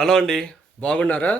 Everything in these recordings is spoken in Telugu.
హలో అండి బాగున్నారా?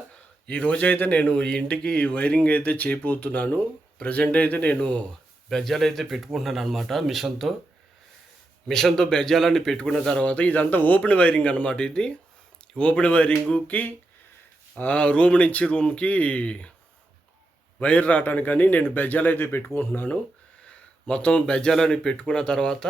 ఈరోజు అయితే నేను ఈ ఇంటికి వైరింగ్ అయితే చేయబోతున్నాను ప్రజెంట్ అయితే నేను బెజ్జాలు అయితే పెట్టుకుంటున్నాను అనమాట మిషన్తో. మిషన్తో బెజ్జాలన్నీ పెట్టుకున్న తర్వాత ఇదంతా ఓపెన్ వైరింగ్ అనమాట ఇది. ఓపెన్ వైరింగ్కి రూమ్ నుంచి రూమ్కి వైర్ రావటానికని నేను బెజ్జాలు అయితే పెట్టుకుంటున్నాను. మొత్తం బెజ్జాలని పెట్టుకున్న తర్వాత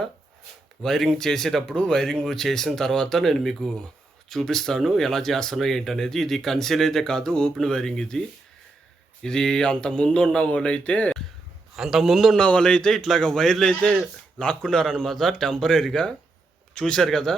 వైరింగ్ చేసేటప్పుడు వైరింగ్ చేసిన తర్వాత నేను మీకు చూపిస్తాను ఎలా చేస్తానో ఏంటనేది. ఇది కన్సీల్ అయితే కాదు ఓపెన్ వైరింగ్ ఇది. ఇది అంత ముందు ఉన్న వాళ్ళైతే అంత ముందు ఉన్న వాళ్ళైతే ఇట్లాగ వైర్లు అయితే లాక్కున్నారనమాట టెంపరీగా. చూశారు కదా?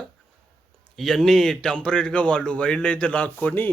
ఇవన్నీ టెంపరీగా వాళ్ళు వైర్లు అయితే లాక్కొని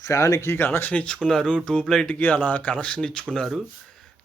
ఫ్యాన్కి కనెక్షన్ ఇచ్చుకున్నారు ట్యూబ్లైట్కి అలా కనెక్షన్ ఇచ్చుకున్నారు.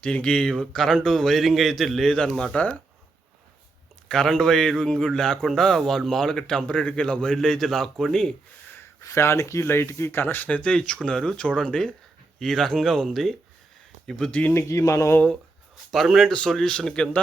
దీనికి కరెంటు వైరింగ్ అయితే లేదనమాట కరెంట్ వైరింగ్ లేకుండా వాళ్ళు మామూలుగా టెంపరీగా ఇలా వైర్లు అయితే లాక్కొని ఫ్యాన్కి లైట్కి కనెక్షన్ అయితే ఇచ్చుకున్నారు. చూడండి ఈ రకంగా ఉంది. ఇప్పుడు దీనికి మనం పర్మనెంట్ సొల్యూషన్ కింద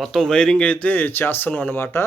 మొత్తం వైరింగ్ అయితే చేస్తున్నాం అనమాట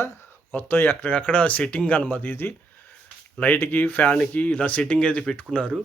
మొత్తం ఎక్కడికక్కడ సెట్టింగ్ అనమాట ఇది. లైట్కి ఫ్యాన్కి ఇలా సెట్టింగ్ అయితే పెట్టుకున్నారు.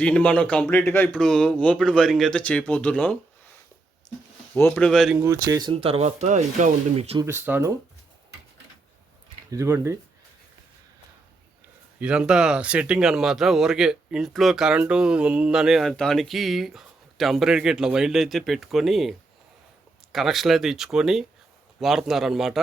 దీన్ని మనం కంప్లీట్గా ఇప్పుడు ఓపెన్ వైరింగ్ అయితే చేయబోతున్నాం. ఓపెన్ వైరింగ్ చేసిన తర్వాత ఇంకా ఉంది మీకు చూపిస్తాను. ఇదిగోండి. ఇదంతా సెట్టింగ్ అనమాట ఊరికే ఇంట్లో కరెంటు ఉందనే దానికి టెంపరీగా ఇట్లా వైర్లు అయితే పెట్టుకొని కనెక్షన్ అయితే ఇచ్చుకొని వాడుతున్నారనమాట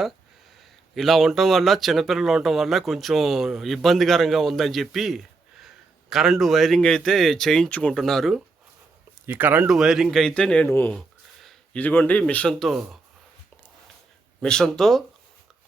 ఇలా ఉండటం వల్ల చిన్నపిల్లలు ఉండటం వల్ల కొంచెం ఇబ్బందికరంగా ఉందని చెప్పి కరెంటు వైరింగ్ అయితే చేయించుకుంటున్నారు. ఈ కరెంటు వైరింగ్ అయితే నేను ఇదిగోండి మిషన్తో మిషన్తో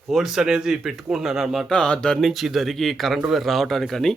హోల్స్ అనేది పెట్టుకుంటున్నాను అనమాట ఆ దరి నుంచి దరికి ధరికి కరెంట్ వైర్ రావడానికని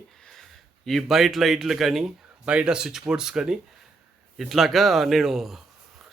ఈ బయట లైట్లు కానీ బయట స్విచ్ బోర్డ్స్ కానీ ఇట్లాగా నేను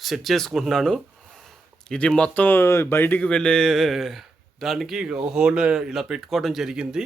సెట్ చేసుకుంటున్నాను. ఇది మొత్తం బయటికి వెళ్ళే దానికి హోల్ ఇలా పెట్టుకోవడం జరిగింది.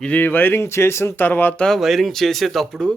ఇది వైరింగ్ చేసిన తర్వాత వైరింగ్ చేసేటప్పుడు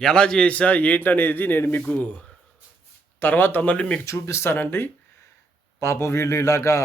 ఎలా చేసా ఏంటనేది నేను మీకు తర్వాత మళ్ళీ మీకు చూపిస్తానండి. పాపం వీళ్ళు ఇలాగా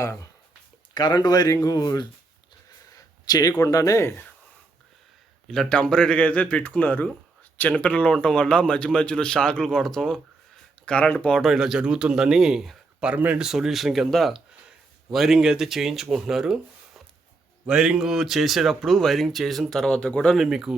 కరెంట్ వైరింగు చేయకుండానే ఇలా టెంపరీగా అయితే పెట్టుకున్నారు. చిన్నపిల్లలు ఉండటం వల్ల మధ్య మధ్యలో షాకులు కొడతాం కరెంట్ పోవడం ఇలా జరుగుతుందని పర్మనెంట్ సొల్యూషన్ కింద వైరింగ్ అయితే చేయించుకుంటున్నారు. వైరింగ్ చేసేటప్పుడు వైరింగ్ చేసిన తర్వాత కూడా నేను మీకు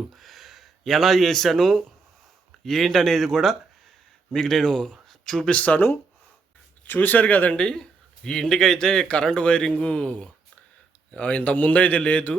ఎలా చేశాను ఏంటనేది కూడా మీకు నేను చూపిస్తాను. చూశారు కదండి ఈ ఇంటికైతే కరెంటు వైరింగు ఆ, ఇంత ముందైతే లేదు.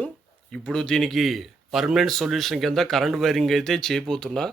ఇప్పుడు దీనికి పర్మనెంట్ సొల్యూషన్ కింద కరెంట్ వైరింగ్ అయితే చేయబోతున్నా.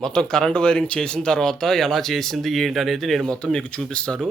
మొత్తం కరెంట్ వైరింగ్ చేసిన తర్వాత ఎలా చేసింది ఏంటి అనేది నేను మొత్తం మీకు చూపిస్తాను.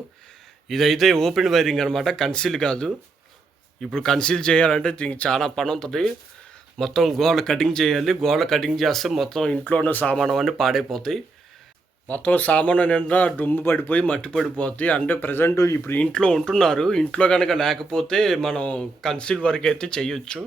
ఇదైతే ఓపెన్ వైరింగ్ అనమాట కన్సీల్ కాదు. ఇప్పుడు కన్సీల్ చేయాలంటే దీనికి చాలా పని ఉంటుంది. మొత్తం గోడ కటింగ్ చేయాలి. గోడ కటింగ్ చేస్తే మొత్తం ఇంట్లో ఉన్న సామానం అన్నీ పాడైపోతాయి. మొత్తం సామాను నిండా దుమ్ము పడిపోయి మట్టి పడిపోద్ది అంటే ప్రజెంట్ ఇప్పుడు ఇంట్లో ఉంటున్నారు. ఇంట్లో కనుక లేకపోతే మనం కన్సిల్ వర్క్ అయితే చేయొచ్చు.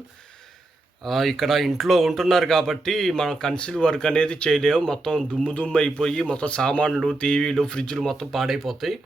ఇక్కడ ఇంట్లో ఉంటున్నారు కాబట్టి మనం కన్సిల్ వర్క్ అనేది చేయలేము. మొత్తం దుమ్ము దుమ్ము అయిపోయి మొత్తం సామాన్లు టీవీలు ఫ్రిడ్జ్లు మొత్తం పాడైపోతాయి.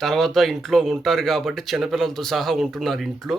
తర్వాత ఇంట్లో ఉంటారు కాబట్టి చిన్నపిల్లలతో సహా ఉంటున్నారు ఇంట్లో.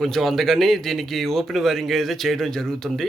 కొంచెం అందుకని దీనికి ఓపెన్ వైరింగ్ అయితే చేయడం జరుగుతుంది.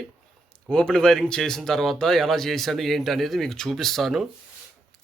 ఓపెన్ వైరింగ్ చేసిన తర్వాత ఎలా చేశాను ఏంటి అనేది మీకు చూపిస్తాను.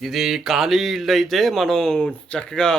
ఇది ఖాళీ ఇల్లు అయితే మనం చక్కగా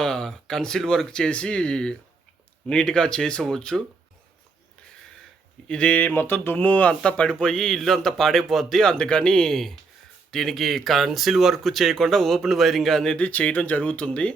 కన్సిల్ వర్క్ చేసి నీట్గా చేసేవచ్చు. ఇది మొత్తం దుమ్ము అంతా పడిపోయి ఇల్లు అంతా పాడైపోద్ది. అందుకని దీనికి కన్సిల్ వర్క్ చేయకుండా ఓపెన్ వైరింగ్ అనేది చేయడం జరుగుతుంది.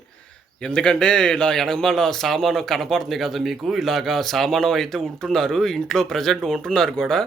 ఎందుకంటే ఇలా వెనకమాల సామానం కనపడుతుంది కదా మీకు. ఇలాగా సామానం అయితే ఉంటున్నారు. ఇంట్లో ప్రజెంట్ ఉంటున్నారు కూడా.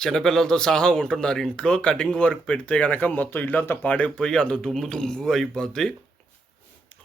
చిన్నపిల్లలతో సహా ఉంటున్నారు. ఇంట్లో కటింగ్ వర్క్ పెడితే కనుక మొత్తం ఇల్లంతా పాడైపోయి అంత దుమ్ము దుమ్ము అయిపోద్ది.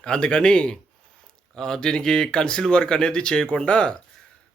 అందుకని దీనికి కన్సిల్ వర్క్ అనేది చేయకుండా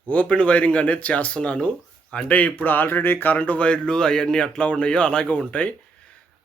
ఓపెన్ వైరింగ్ అనేది చేస్తున్నాను. అంటే ఇప్పుడు ఆల్రెడీ కరెంటు వైర్లు అవన్నీ ఎట్లా ఉన్నాయో అలాగే ఉంటాయి.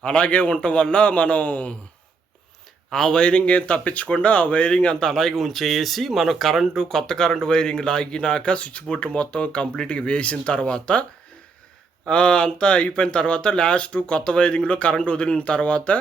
అలాగే ఉండటం వల్ల మనం ఆ వైరింగ్ ఏం తప్పించకుండా ఆ వైరింగ్ అంతా అలాగే ఉంచేసి మనం కరెంటు కొత్త కరెంటు వైరింగ్ లాగినాక స్విచ్ బోర్డు మొత్తం కంప్లీట్గా వేసిన తర్వాత అంతా అయిపోయిన తర్వాత లాస్ట్ కొత్త వైరింగ్లో కరెంట్ వదిలిన తర్వాత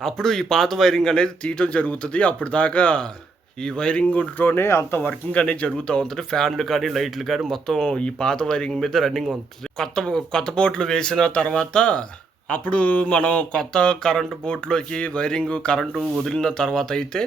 అప్పుడు ఈ పాత వైరింగ్ అనేది తీయటం జరుగుతుంది. అప్పుడు దాకా ఈ వైరింగ్తోనే అంత వర్కింగ్ అనేది జరుగుతూ ఉంటుంది. ఫ్యాన్లు కానీ లైట్లు కానీ మొత్తం ఈ పాత వైరింగ్ మీద రన్నింగ్ ఉంటుంది. కొత్త కొత్త బోట్లు వేసిన తర్వాత అప్పుడు మనం కొత్త కరెంటు బోట్లోకి వైరింగ్ కరెంటు వదిలిన తర్వాత అయితే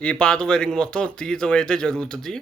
ఈ పాత వైరింగ్ మొత్తం తీయటం అయితే జరుగుతుంది.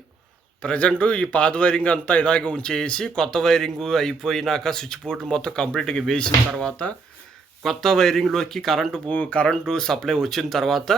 ప్రజెంట్ ఈ పాత వైరింగ్ అంతా ఇలాగే ఉంచేసి కొత్త వైరింగ్ అయిపోయినాక స్విచ్ బోర్డు మొత్తం కంప్లీట్గా వేసిన తర్వాత కొత్త వైరింగ్లోకి కరెంటు కరెంటు సప్లై వచ్చిన తర్వాత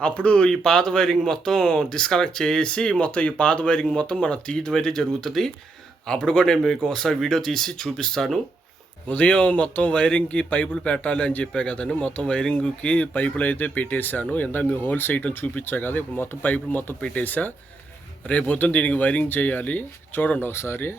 అప్పుడు ఈ పాత వైరింగ్ మొత్తం డిస్కనెక్ట్ చేసి మొత్తం ఈ పాత వైరింగ్ మొత్తం మన తీయటం అయితే జరుగుతుంది. అప్పుడు కూడా నేను మీకు ఒకసారి వీడియో తీసి చూపిస్తాను. ఉదయం మొత్తం వైరింగ్కి పైపులు పెట్టాలి అని చెప్పా కదండి. మొత్తం వైరింగ్కి పైపులు అయితే పెట్టేశాను. ఇందాక మీ హోల్స్ వేయటం చూపించా కదా ఇప్పుడు మొత్తం పైపులు మొత్తం పెట్టేశా. రేపు దీనికి వైరింగ్ చేయాలి. చూడండి ఒకసారి.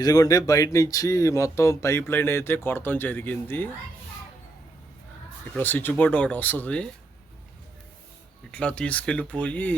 ఇదిగోండి బయట నుంచి మొత్తం పైప్ లైన్ అయితే కొడతం జరిగింది. ఇక్కడ స్విచ్ బోర్డు ఒకటి వస్తుంది. ఇట్లా తీసుకెళ్ళిపోయి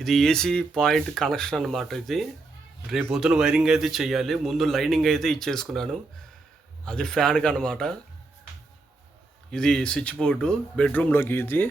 ఇది ఏసీ పాయింట్ కనెక్షన్ అన్నమాట ఇది. రేపు పొద్దున వైరింగ్ అయితే చేయాలి. ముందు లైనింగ్ అయితే ఇచ్చేసుకున్నాను. అది ఫ్యాన్కి అనమాట ఇది స్విచ్ బోర్డు బెడ్రూమ్లోకి ఇది.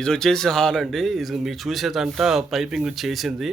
ఇది వచ్చేసి హాల్ అండి. ఇది మీరు చూసేదంతా పైపింగ్ చేసింది.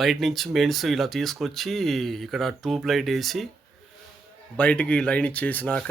బయట నుంచి మెన్స్ ఇలా తీసుకొచ్చి ఇక్కడ ట్యూబ్ లైట్ వేసి బయటికి లైన్ ఇచ్చేసినాక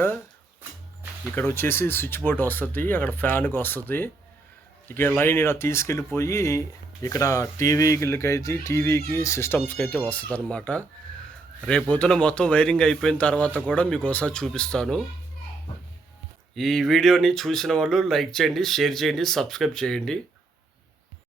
ఇక్కడ వచ్చేసి స్విచ్ బోర్డ్ వస్తుంది అక్కడ ఫ్యాన్కి వస్తుంది. ఇక లైన్ ఇలా తీసుకెళ్ళిపోయి ఇక్కడ టీవీకి అయితే టీవీకి సిస్టమ్స్కి అయితే వస్తుంది అనమాట రేపు పొద్దున మొత్తం వైరింగ్ అయిపోయిన తర్వాత కూడా మీకు ఒకసారి చూపిస్తాను. ఈ వీడియోని చూసిన వాళ్ళు లైక్ చేయండి షేర్ చేయండి సబ్స్క్రైబ్ చేయండి.